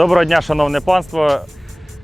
Доброго дня, шановне панство.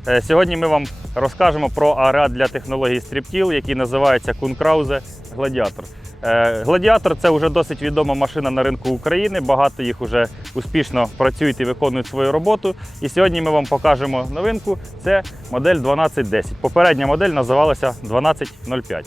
Е, Сьогодні ми вам розкажемо про агрегат для технології стріптіл, який називається Кункраузе Гладіатор. Е, Гладіатор це вже досить відома машина на ринку України. Багато їх вже успішно працюють і виконують свою роботу. І сьогодні ми вам покажемо новинку. Це модель 1210. Попередня модель називалася 1205.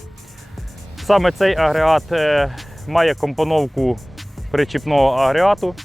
Саме цей агрегат е, має компоновку причіпного агрегату.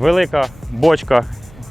Велика бочка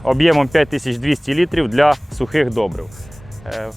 об'ємом 5200 літрів для сухих добрив. Е,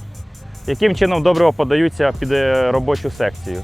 Яким чином добрива подаються під е, робочу секцію?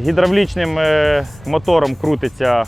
Гідравлічним е, мотором крутиться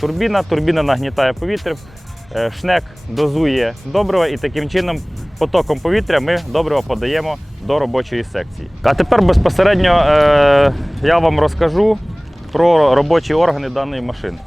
турбіна, турбіна нагнітає повітря, шнек дозує добрива і таким чином потоком повітря ми добрива подаємо до робочої секції. А тепер безпосередньо я вам розкажу про робочі органи даної машини.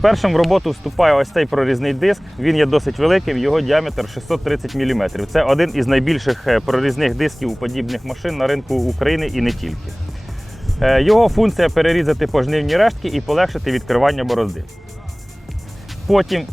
Першим в роботу вступає ось цей прорізний диск. Він є досить великим, його діаметр 630 мм. Це один із найбільших е, прорізних дисків у подібних машин на ринку України і не тільки. Е, Його функція перерізати пожнивні рештки і полегшити відкривання борозди. Потім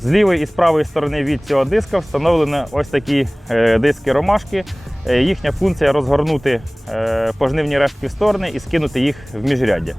з лівої і з правої сторони від цього диска встановлені ось такі е, диски ромашки. Їхня функція розгорнути пожнивні рештки в сторони і скинути їх в міжряддя.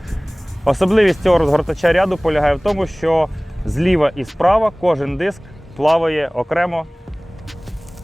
Особливість цього розгортача ряду полягає в тому, що зліва і справа кожен диск плаває окремо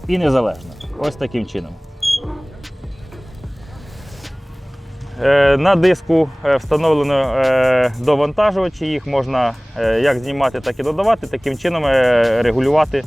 і незалежно. Ось таким чином. Е, На диску е, встановлено е, довантажувачі, їх можна як знімати, так і додавати, таким чином регулювати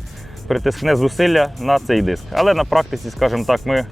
притискне зусилля на цей диск. Але на практиці, скажімо так, ми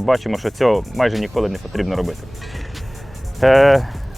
бачимо, що цього майже ніколи не потрібно робити.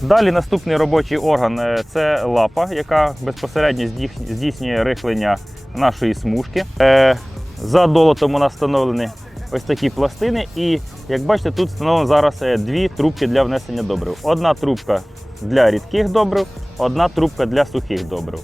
Далі наступний робочий орган е, це лапа, яка безпосередньо здійснює рихлення нашої смужки. Е, За долотом у нас встановлені ось такі пластини, і як бачите, тут встановлено зараз е, дві трубки для внесення добрив. Одна трубка для рідких добрив, одна трубка для сухих добрив.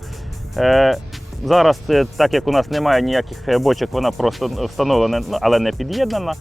Зараз, так як у нас немає ніяких бочок, вона просто встановлена, ну, але не під'єднана.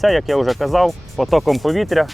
Ця, як я вже казав, потоком повітря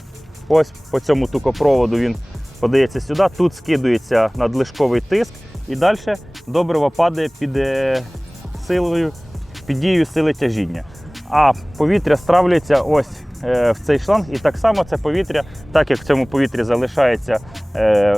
Ось по цьому тукопроводу він подається сюди. Тут скидується надлишковий тиск і далі добриво падає під е, силою, під дією сили тяжіння. А повітря стравлюється ось е, в цей шланг. І так само це повітря, так як в цьому повітрі залишається е,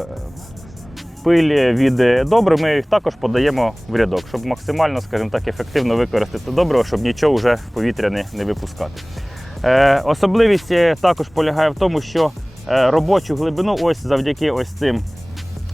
пиль від добрив, ми їх також подаємо в рядок, щоб максимально, скажімо так, ефективно використати добриво, щоб нічого вже в повітря не, не випускати. Е, особливість е, також полягає в тому, що е, робочу глибину, ось завдяки ось цим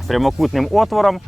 прямокутним отворам,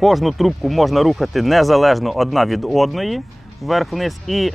кожну трубку можна рухати незалежно одна від одної вверх-вниз, і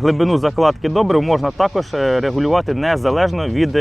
глибину закладки добрив можна також регулювати незалежно від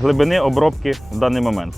глибини обробки в даний момент.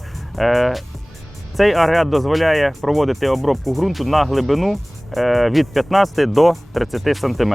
Е, цей агрегат дозволяє проводити обробку ґрунту на глибину е, від 15 до 30 см.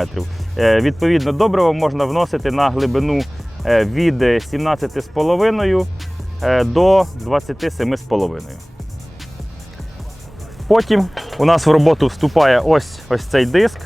Відповідно, добриво можна вносити на глибину е, від 17,5 е, до 27,5. Потім у нас в роботу вступає ось, ось цей диск.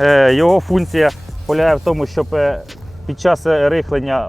Е, Його функція полягає в тому, щоб е, під час рихлення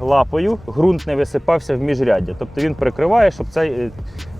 е, лапою ґрунт не висипався в міжряддя. Тобто він прикриває, щоб цей е,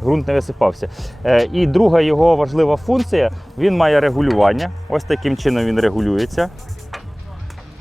ґрунт не висипався. Е, І друга його важлива функція він має регулювання. Ось таким чином він регулюється.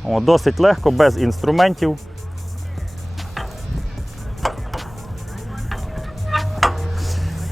О, Досить легко, без інструментів.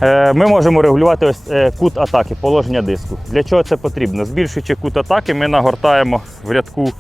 Е, Ми можемо регулювати ось е, кут атаки, положення диску. Для чого це потрібно? Збільшуючи кут атаки, ми нагортаємо в рядку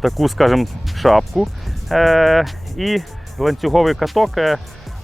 таку, скажімо, шапку. Е, І ланцюговий каток е,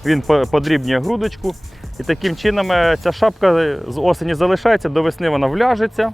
він подрібнює грудочку. І таким чином е, ця шапка з осені залишається, до весни вона вляжеться.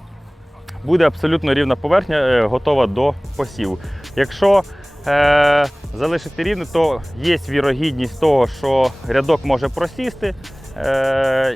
Буде абсолютно рівна поверхня, готова до посіву. Якщо е, залишити рівно, то є вірогідність того, що рядок може просісти,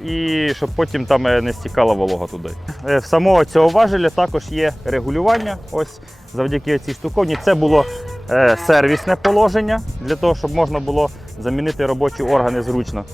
і щоб потім там не стікала волога туди. В самого цього важеля також є регулювання. Ось завдяки цій штуковні. Це було е, сервісне положення для того, щоб можна було замінити робочі органи зручно.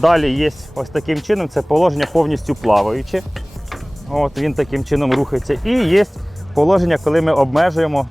Далі є ось таким чином, це положення повністю плаваюче. От Він таким чином рухається. І є положення, коли ми обмежуємо,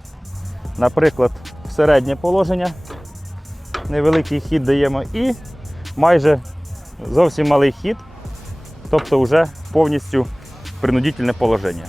наприклад, середнє положення, невеликий хід даємо і майже зовсім малий хід, тобто вже повністю принудительне положення.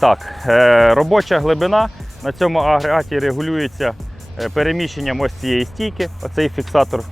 Так, е, робоча глибина на цьому агрегаті регулюється е, переміщенням ось цієї стійки. Оцей фіксатор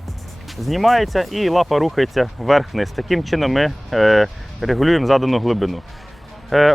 знімається і лапа рухається вверх-вниз. Таким чином ми е, регулюємо задану глибину.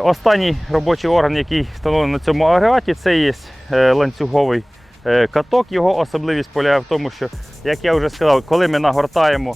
Останній робочий орган, який встановлений на цьому агрегаті, це є ланцюговий каток. Його особливість полягає в тому, що, як я вже сказав, коли ми нагортаємо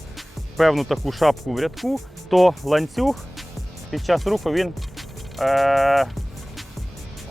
певну таку шапку в рядку, то ланцюг під час руху він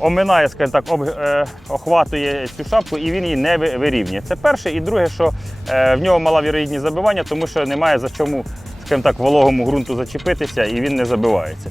оминає, скажімо так, об, е, охватує цю шапку і він її не вирівнює. Це перше. І друге, що е, в нього мала вірогідність забивання, тому що немає за чому, скажімо так, вологому ґрунту зачепитися і він не забивається.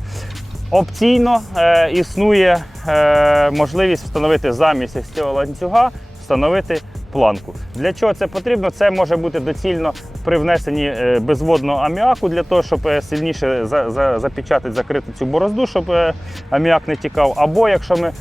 Опційно е, існує е, можливість встановити замість цього ланцюга, встановити планку. Для чого це потрібно? Це може бути доцільно при внесенні е, безводного аміаку для того, щоб е, сильніше за, за, запечатати, закрити цю борозду, щоб е, аміак не тікав. Або якщо ми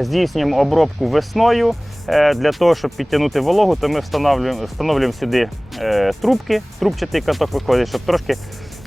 здійснюємо обробку весною для того, щоб підтягнути вологу, то ми встановлюємо, встановлюємо сюди трубки, трубчатий каток виходить, щоб трошки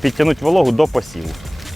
підтягнути вологу до посіву.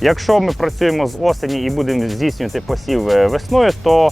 Якщо ми працюємо з осені і будемо здійснювати посів весною, то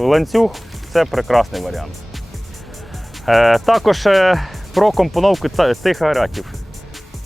ланцюг це прекрасний варіант. Е, Також е, про компоновку цих агрегатів.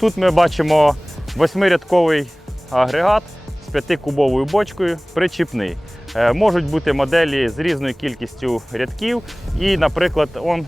Тут ми бачимо восьмирядковий агрегат з 5-кубовою бочкою, причіпний. Е, Можуть бути моделі з різною кількістю рядків. І, наприклад, он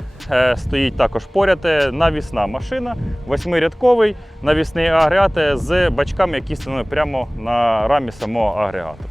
стоїть також поряд навісна машина, восьмирядковий навісний агрегат з бачками, які встановлені прямо на рамі самого агрегату.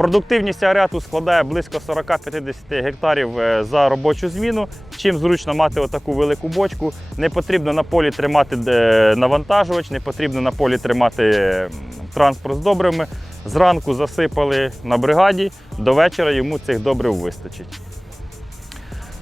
Е, Продуктивність агрегату складає близько 40-50 гектарів е, за робочу зміну. Чим зручно мати отаку велику бочку. Не потрібно на полі тримати е, навантажувач, не потрібно на полі тримати транспорт з добривами. Зранку засипали на бригаді, до вечора йому цих добрив вистачить.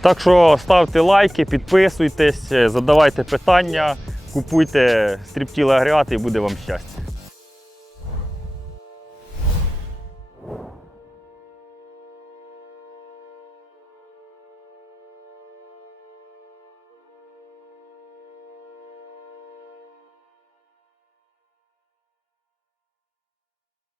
Так що ставте лайки, підписуйтесь, е, задавайте питання, купуйте стріптіли агрегати і буде вам щастя.